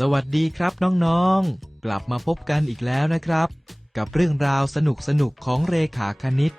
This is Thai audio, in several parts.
สวัสดีครับน้องๆ กลับมาพบกันอีกแล้วนะครับ กับเรื่องราวสนุกๆของเรขาคณิต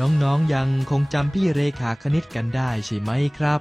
น้องๆยังคงจำพี่เรขาคณิตกันได้ใช่ไหมครับ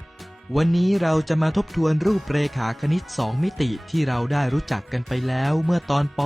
วันนี้เราจะมาทบทวนรูปเรขาคณิต 2 มิติที่เราได้รู้จักกันไปแล้วเมื่อตอนป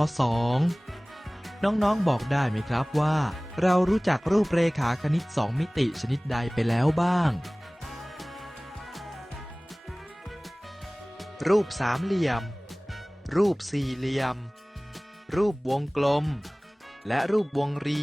.2 น้องๆบอกได้ไหมครับว่า เรารู้จักรูปเรขาคณิต 2 มิติชนิดใดไปแล้วบ้างรูปสามเหลี่ยม รูปสี่เหลี่ยม รูปวงกลม และรูปวงรี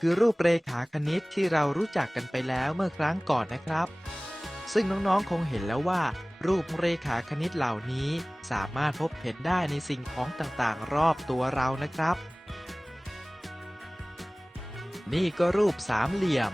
คือรูปเรขาคณิตที่เรารู้จักกันไปแล้วเมื่อครั้งก่อนนะครับ ซึ่งน้องๆคงเห็นแล้วว่า รูปเรขาคณิตเหล่านี้สามารถพบเห็นได้ในสิ่งของต่างๆ รอบตัวเรานะครับ นี่ก็รูปสามเหลี่ยม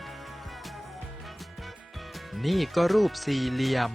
นี่ก็รูปสี่เหลี่ยม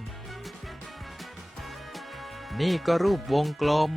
นี่ก็รูปวงกลม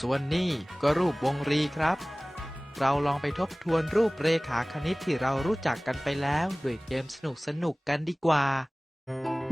ส่วนนี่ก็รูปวงรีครับ เราลองไปทบทวนรูปเรขาคณิตที่เรารู้จักกันไปแล้วด้วยเกมสนุกๆกันดีกว่า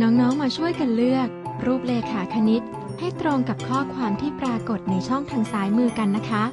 น้องๆ มาช่วยกันเลือก รูปเลขาคณิต ให้ตรงกับข้อความที่ปรากฏในช่องทางซ้ายมือกันนะคะ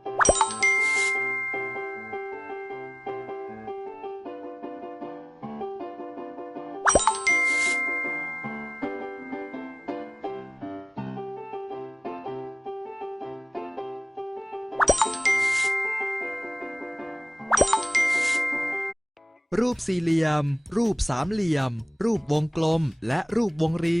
รูปสี่เหลี่ยม รูปสามเหลี่ยม รูปวงกลม และรูปวงรี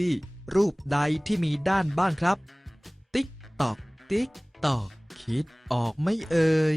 รูปใดที่มีด้านบ้างครับ ติ๊กตอก ติ๊กตอก คิดออกไม่เอ่ย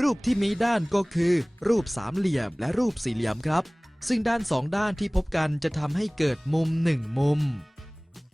รูปที่มีด้านก็คือ รูปสามเหลี่ยมและรูปสี่เหลี่ยมครับ ซึ่งด้านสองด้านที่พบกันจะทำให้เกิดมุมหนึ่งมุม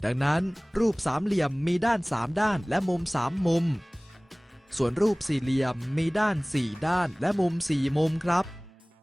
ดังนั้นรูปสามเหลี่ยมมีด้านสามด้านและมุมสามมุม ส่วนรูปสี่เหลี่ยมมีด้านสี่ด้านและมุมสี่มุมครับ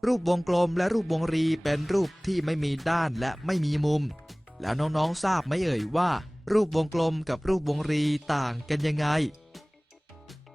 รูปวงกลมและรูปวงรีเป็นรูปที่ไม่มีด้านและไม่มีมุม แล้วน้องๆทราบไหมเอ่ยว่า รูปวงกลมกับรูปวงรีต่างกันยังไง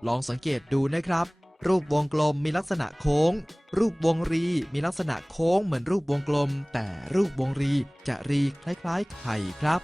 ลองสังเกตดูนะครับ รูปวงกลมมีลักษณะโค้ง รูปวงรีมีลักษณะโค้งเหมือนรูปวงกลม แต่รูปวงรีจะรีคล้ายๆไข่ครับ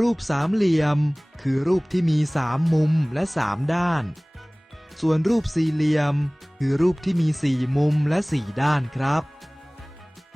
รูปสามเหลี่ยม คือรูปที่มีสามมุมและสามด้าน ส่วนรูปสี่เหลี่ยม คือรูปที่มีสี่มุมและสี่ด้านครับ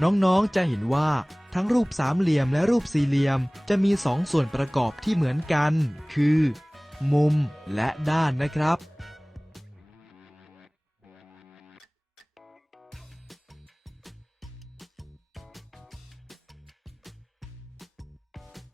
น้องๆจะเห็นว่าทั้งรูปสามเหลี่ยมและรูปสี่เหลี่ยมจะมีสองส่วนประกอบที่เหมือนกัน คือ มุมและด้านนะครับ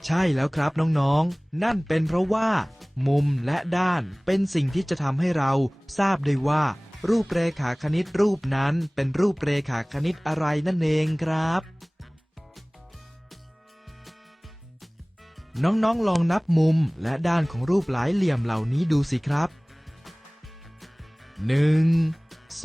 ใช่แล้วครับน้องๆ นั่นเป็นเพราะว่า มุมและด้านเป็นสิ่งที่จะทำให้เราทราบได้ว่า รูปเรขาคณิตรูปนั้นเป็นรูปเรขาคณิตอะไรนั่นเองครับ น้องๆลองนับมุมและด้านของรูปหลายเหลี่ยมเหล่านี้ดูสิครับ 1 2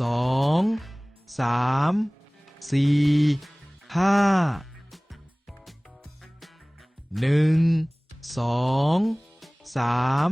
3 4 5หนึ่งสองสาม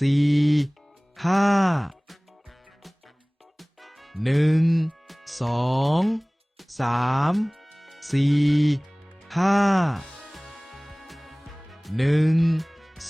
สี่ หนึ่งสองสามสี่ห้าหนึ่ง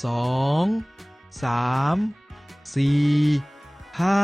สองสามสี่ห้า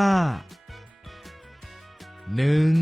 หนึ่ง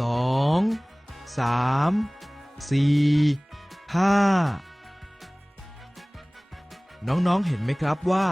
สองสามสี่ห้าน้องๆเห็นไหมครับว่า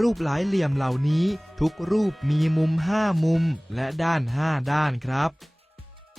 รูปหลายเหลี่ยมเหล่านี้ ทุกรูปมีมุม 5 มุมและด้าน 5 ด้านครับ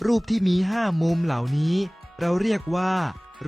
รูปที่มี 5 มุมเหล่านี้ เราเรียกว่า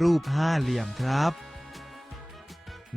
รูปห้าเหลี่ยมครับ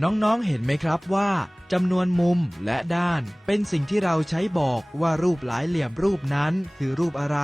น้องๆเห็นไหมครับว่าจำนวนมุมและด้านเป็นสิ่งที่เราใช้บอกว่ารูปหลายเหลี่ยมรูปนั้นคือรูปอะไร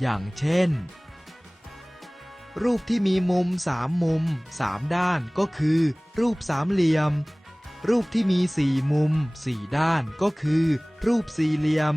อย่างเช่น รูปที่มีมุม3มุม3ด้านก็คือ รูปสามเหลี่ยม รูปที่มี4มุม4ด้านก็คือ รูปสี่เหลี่ยม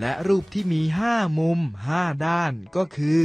และรูปที่มี5มุม5ด้านก็คือ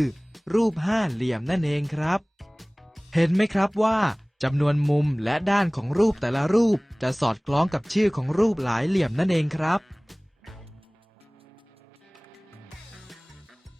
รูปห้าเหลี่ยมนั่นเองครับ เห็นไหมครับว่าจำนวนมุมและด้านของรูปแต่ละรูปจะสอดคล้องกับชื่อของรูปหลายเหลี่ยมนั่นเองครับ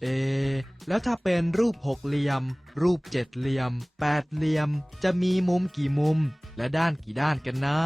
เอ แล้วถ้าเป็นรูปหกเหลี่ยม รูปเจ็ดเหลี่ยมแปดเหลี่ยม จะมีมุมกี่มุม และด้านกี่ด้านกันนะ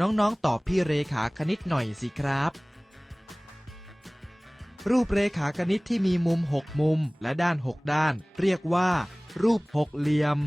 น้องๆ ตอบพี่เรขาคณิตหน่อยสิครับ รูปเรขาคณิตที่มีมุมหกมุมและด้านหกด้าน เรียกว่า รูปหกเหลี่ยม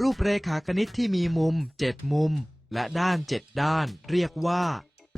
รูปเรขาคณิตที่มีมุมเจ็ดมุม และด้านเจ็ดด้าน เรียกว่า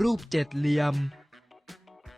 รูปเจ็ดเหลี่ยม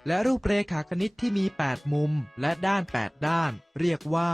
และรูปเรขาคณิตที่มี 8 มุม และด้าน 8 ด้าน เรียกว่า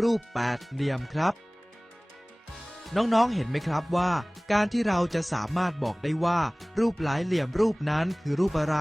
รูปแปดเหลี่ยมครับ น้องๆ เห็นไหมครับว่า การที่เราจะสามารถบอกได้ว่า รูปหลายเหลี่ยมรูปนั้นคือรูปอะไร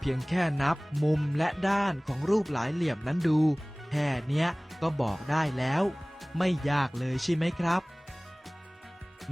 เพียงแค่นับมุมและด้านของรูปหลายเหลี่ยมนั้นดู แค่เนี้ยก็บอกได้แล้ว ไม่ยากเลยใช่ไหมครับ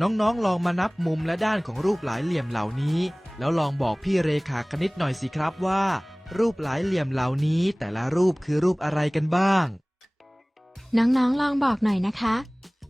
น้องๆ ลองมานับมุมและด้านของรูปหลายเหลี่ยมเหล่านี้ แล้วลองบอกพี่เรขาคณิตหน่อยสิครับว่า รูปหลายเหลี่ยมเหล่านี้แต่ละรูปคือรูปอะไรกันบ้าง น้องๆ ลองบอกหน่อยนะคะ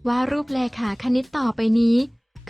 ว่ารูปเลขาคณิตต่อไปนี้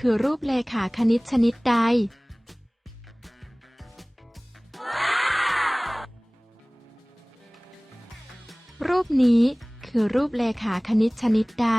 คือรูปเลขาคณิตชนิดใด รูปนี้คือรูปเลขาคณิตชนิดใด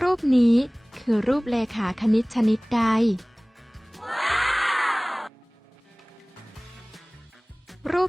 รูปนี้คือรูปเลขาคณิตชนิดใด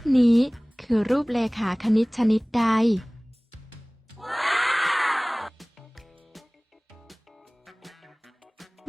ปนี้คือรูปเลขาคณิตชนิดใด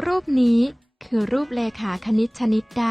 รูปนี้คือรูปเลขาคณิตชนิดใด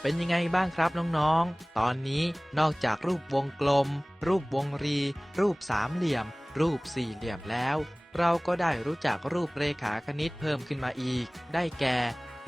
เป็นยังไงบ้างครับน้องๆ ตอนนี้นอกจากรูปวงกลม รูปวงรี รูปสามเหลี่ยม รูปสี่เหลี่ยมแล้ว เราก็ได้รู้จักรูปเรขาคณิตเพิ่มขึ้นมาอีก ได้แก่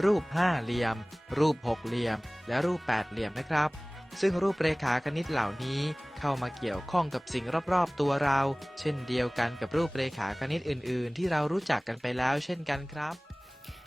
รูปห้าเหลี่ยม รูปหกเหลี่ยม และรูปแปดเหลี่ยมนะครับ ซึ่งรูปเรขาคณิตเหล่านี้เข้ามาเกี่ยวข้องกับสิ่งรอบๆตัวเรา เช่นเดียวกันกับรูปเรขาคณิตอื่น ๆ ที่เรารู้จักกันไปแล้วเช่นกันครับ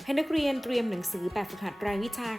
ให้นักเรียนเตรียมหนังสือแบบฝึกหัดรายวิชา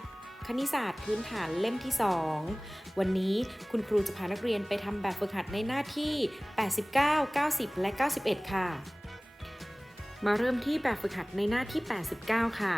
คณิตศาสตร์พื้นฐานเล่มที่ 2 วันนี้คุณครูจะพานักเรียนไปทำแบบฝึกหัดในหน้าที่ 89 90 และ 91 ค่ะ มาเริ่มที่แบบฝึกหัดในหน้าที่ 89 ค่ะ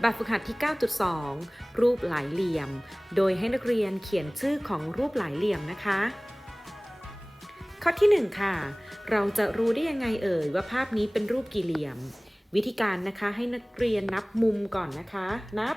แบบฝึกหัดที่ 9.2 รูปหลายเหลี่ยม โดยให้นักเรียนเขียนชื่อของรูปหลายเหลี่ยมนะคะ ข้อที่ 1 ค่ะ เราจะรู้ได้ยังไงเอ่ยว่าภาพนี้เป็นรูปกี่เหลี่ยม วิธีการนะคะให้นักเรียนนับมุมก่อนนะคะ นับ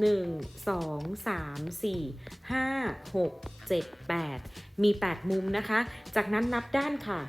1 2 3 4 5 6 7 8 มี 8 มุมนะคะ จากนั้นนับด้านค่ะ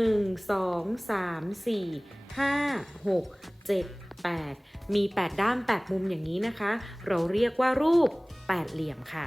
1 2 3 4 5 6 7 8 มี 8 ด้าน 8 มุมอย่างนี้นะคะ เราเรียกว่ารูป 8 เหลี่ยมค่ะ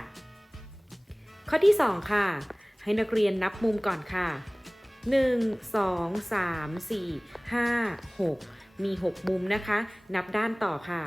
ข้อที่ 2 ค่ะ ให้นักเรียนนับมุมก่อนค่ะ 1 2 3 4 5 6 มี 6 มุมนะคะ นับด้านต่อค่ะ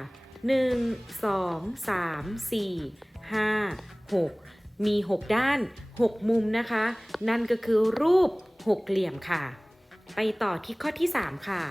1 2 3 4 5 6 มี 6 ด้าน 6 มุมนะคะ นั่นก็คือรูป 6 เหลี่ยมค่ะ ไปต่อที่ข้อที่ 3 ค่ะ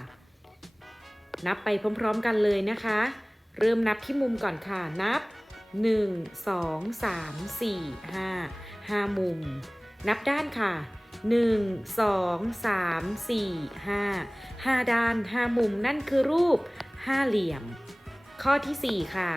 นับไปพร้อม ๆ กันเลยนะคะ เริ่มนับที่มุมก่อนค่ะ นับ 1 2 3 4 5 5 มุม นับด้านค่ะ 1 2 3 4 5 5 ด้าน 5 มุม นั่นคือรูป5เหลี่ยม ข้อที่ 4 ค่ะ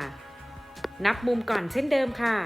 นับมุมก่อนเช่นเดิมค่ะ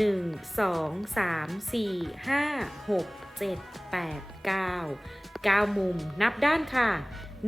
1 2 3 4 5 6 7 8 9 9 มุม นับด้านค่ะ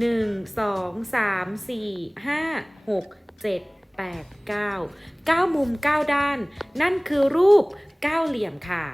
1 2 3 4 5 6 7 8 9 9 มุม 9 ด้าน นั่นคือรูป 9 เหลี่ยมค่ะ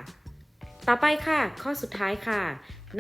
ต่อไปค่ะ ข้อสุดท้ายค่ะ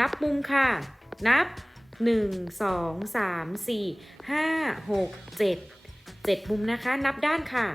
นับมุมค่ะ นับ 1 2 3 4 5 6 7 7 มุมนะคะ นับด้านค่ะ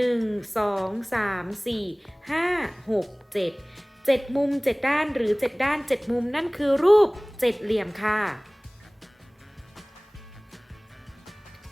1 2 3 4 5 6 7 7 มุม 7 ด้านหรือ 7 ด้าน 7 มุม นั่นคือรูป 7 เหลี่ยมค่ะ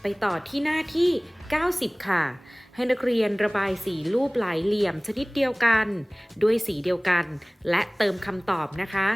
ไปต่อที่หน้าที่ 90 ค่ะ ให้นักเรียนระบายสีรูปหลายเหลี่ยมชนิดเดียวกัน ด้วยสีเดียวกัน และเติมคำตอบนะคะ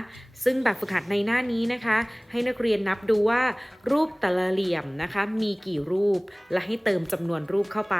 ซึ่งแบบฝึกหัดในหน้านี้นะคะ ให้นักเรียนนับดูว่ารูปแต่ละเหลี่ยมนะคะ มีกี่รูป และให้เติมจำนวนรูปเข้าไป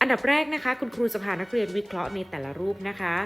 อันดับแรกนะคะ คุณครูจะพานักเรียนวิเคราะห์ในแต่ละรูปนะคะ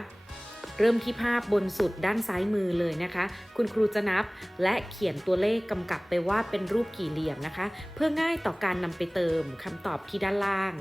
เริ่มที่ภาพบนสุดด้านซ้ายมือเลยนะคะ คุณครูจะนับและเขียนตัวเลขกำกับไปว่าเป็นรูปกี่เหลี่ยมนะคะ เพื่อง่ายต่อการนำไปเติมคำตอบที่ด้านล่าง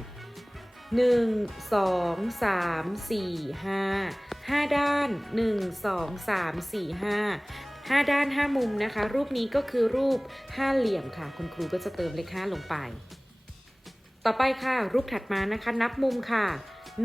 1 2 3 4 5 5 ด้าน 1 2 3 4 5 5 ด้าน 5 มุมนะคะ รูปนี้ก็คือรูปห้าเหลี่ยมค่ะ คุณครูก็จะเติมเลข5ลงไป ต่อไปค่ะ รูปถัดมานะคะ นับมุมค่ะ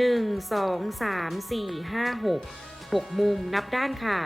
1 2 3 4 5 6 6 มุมนับด้านค่ะ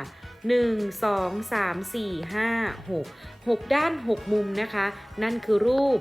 1 2 3 4 5 6 6 ด้าน 6 มุมนะคะ นั่นคือรูป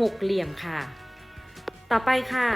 หกเหลี่ยมค่ะ ต่อไปค่ะ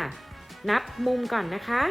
นับมุมก่อนนะคะ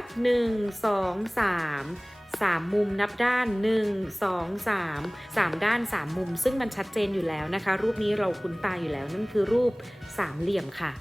1 2 3 3 มุมนับด้าน 1 2 3 3 ด้าน 3 มุม ซึ่งมันชัดเจนอยู่แล้วนะคะ รูปนี้เราคุ้นตาอยู่แล้วนั่นคือรูปสามเหลี่ยมค่ะ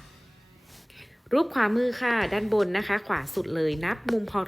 รูปขวามือค่ะ ด้านบนนะคะ ขวาสุดเลยนับมุมพอ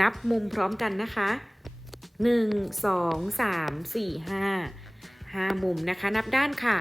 นับมุมพร้อมกันนะคะ 1 2 3 4 5 5 มุมนะคะ นับด้านค่ะ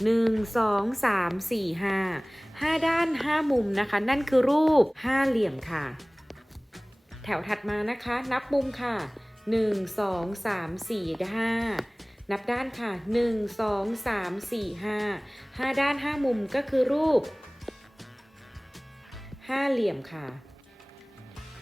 1 2 3 4 5 5 ด้าน 5 มุมนะคะ นั่นคือรูปห้าเหลี่ยมค่ะ แถวถัดมานะคะ นับมุมค่ะ 1 2 3 4 5นับด้านค่ะ 1 2 3 4 5 5 ด้าน 5 มุมก็คือรูป ห้าเหลี่ยมค่ะ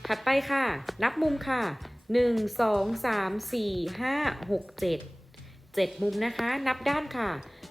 ถัดไปค่ะ นับมุมค่ะ 1 2 3 4 5 6 7 7 มุมนะคะ นับด้านค่ะ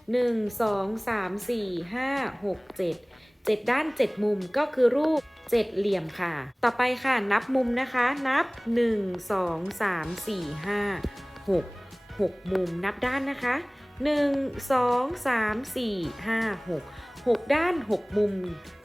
1 2 3 4 5 6 7 7 ด้าน 7 มุมก็คือรูป7เหลี่ยมค่ะ ต่อไปค่ะ นับมุมนะคะ นับ 1 2 3 4 5 6 6 มุม นับด้านนะคะ 1 2 3 4 5 6 6 ด้าน 6 มุม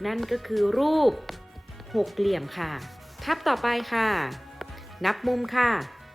นั่นก็คือรูป 6 เหลี่ยมค่ะ ทับต่อไปค่ะ นับมุมค่ะ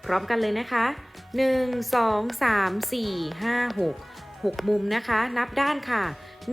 พร้อมกันเลยนะคะ 1 2 3 4 5 6 6 มุมนะคะ นับด้านค่ะ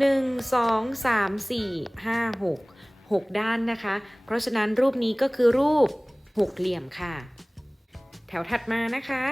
1 2 3 4 5 6 6 ด้านนะคะ เพราะฉะนั้นรูปนี้ก็คือรูป 6 เหลี่ยมค่ะ แถวถัดมานะคะ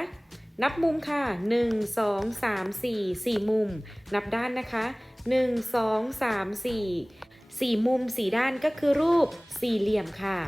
นับมุมค่ะ 1 2 3 4 4 มุม นับด้านนะคะ 1 2 3 4 4 มุม 4 ด้านก็คือรูปสี่เหลี่ยมค่ะ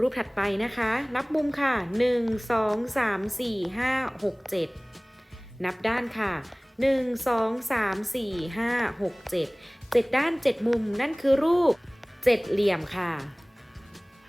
รูปถัดไปนะคะ นับมุมค่ะ 1 2 3 4 5 6 7 นับด้านค่ะ 1 2 3 4 5 6 7 7 ด้าน 7 มุมนั่นคือรูป 7 เหลี่ยมค่ะ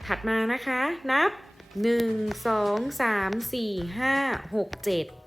ถัดมานะคะ นับ 1 2 3 4 5 6 7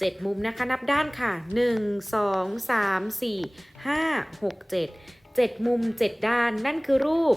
7 มุมนะคะ นับด้านค่ะ 1 2 3 4 5 6 7 7 มุม 7 ด้าน นั่นคือรูป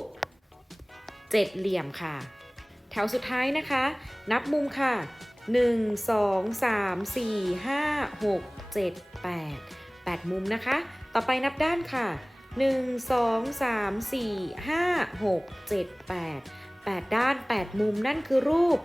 7 เหลี่ยมค่ะ แถวสุดท้ายนะคะ นับมุมค่ะ 1 2 3 4 5 6 7 8 8 มุมนะคะ ต่อไปนับด้านค่ะ 1 2 3 4 5 6 7 8 8 ด้าน 8 มุมนั่นคือรูป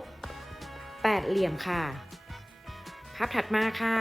8 เหลี่ยมค่ะ ภาพถัดมาค่ะ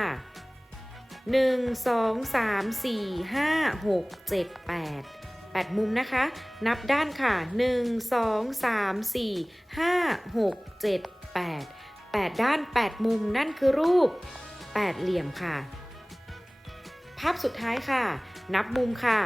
1 2 3 4 5 6 7 8 8 มุมนะคะ นับด้านค่ะ 1 2 3 4 5 6 7 8 8 ด้าน 8 มุมนั่นคือรูป 8 เหลี่ยมค่ะ ภาพสุดท้ายค่ะ นับมุมค่ะ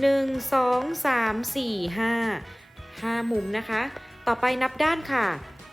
1 2 3 4 5 5 มุมนะคะ ต่อไปนับด้านค่ะ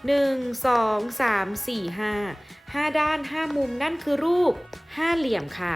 1 2 3 4 5 5 ด้าน 5 มุมนั่นคือรูป 5 เหลี่ยมค่ะ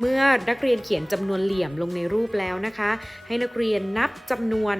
เมื่อนักเรียนเขียนจำนวนเหลี่ยมลงในรูปแล้วนะคะ ให้นักเรียนนับจำนวน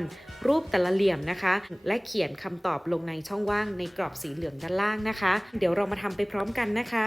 รูปแต่ละเหลี่ยมนะคะ และเขียนคำตอบลงในช่องว่างในกรอบสีเหลืองด้านล่างนะคะ เดี๋ยวเรามาทำไปพร้อมกันนะคะ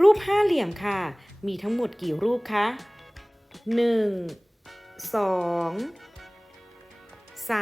รูปห้าเหลี่ยมค่ะ มีทั้งหมดกี่รูปคะ 1 2 3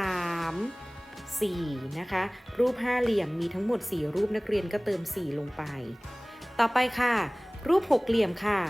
4 นะคะ รูปห้าเหลี่ยมมีทั้งหมด 4 รูปนักเรียนก็เติม 4 ลงไป ต่อไปค่ะ รูปหกเหลี่ยมค่ะ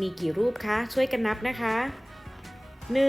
มีกี่รูปคะช่วยกันนับนะคะ 1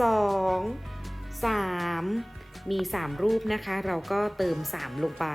2 3 มี 3 รูปนะคะ เราก็เติม 3 ลงไป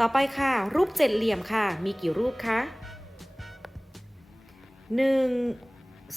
ต่อไปค่ะ รูปเจ็ดเหลี่ยมค่ะ มีกี่รูปคะ 1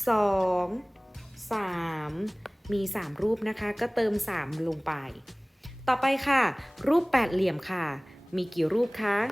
2 3 มี 3 รูปนะคะ ก็เติม 3 ลงไป ต่อไปค่ะ รูปแปดเหลี่ยมค่ะ มีกี่รูปคะ1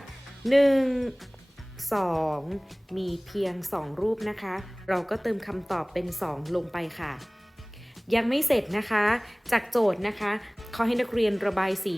2 มีเพียง 2 รูปนะคะ เราก็เติมคำตอบเป็น 2 ลงไปค่ะ ยังไม่เสร็จนะคะ จากโจทย์นะคะเขาให้นักเรียนระบายสี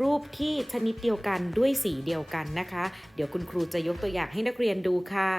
รูปที่ชนิดเดียวกันด้วยสีเดียวกันนะคะ เดี๋ยวคุณครูจะยกตัวอย่างให้นักเรียนดูค่ะ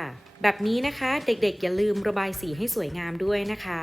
แบบนี้นะคะเด็กๆอย่าลืมระบายสีให้สวยงามด้วยนะคะ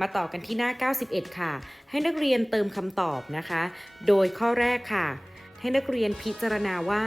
มาต่อกันที่หน้า 91 ค่ะ ให้นักเรียนเติมคำตอบนะคะ โดยข้อแรกค่ะ ให้นักเรียนพิจารณาว่า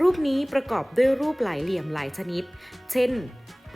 รูปนี้ประกอบด้วยรูปหลายเหลี่ยมหลายชนิด เช่น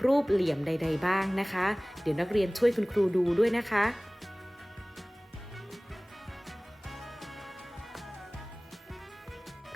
รูปเหลี่ยมใด ๆ บ้างนะคะ เดี๋ยวนักเรียนช่วยคุณครูดูด้วยนะคะ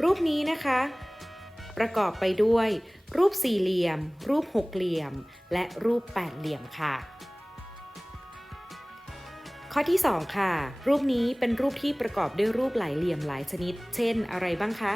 รูปนี้นะคะ ประกอบไปด้วย รูปสี่เหลี่ยม รูปหกเหลี่ยม และรูปแปดเหลี่ยมค่ะ ข้อที่ 2 ค่ะ รูปนี้เป็นรูปที่ประกอบด้วยรูปหลายเหลี่ยมหลายชนิด เช่น อะไรบ้างคะ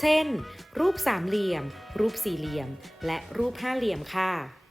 เช่น รูปสามเหลี่ยม รูปสี่เหลี่ยม และรูปห้าเหลี่ยมค่ะ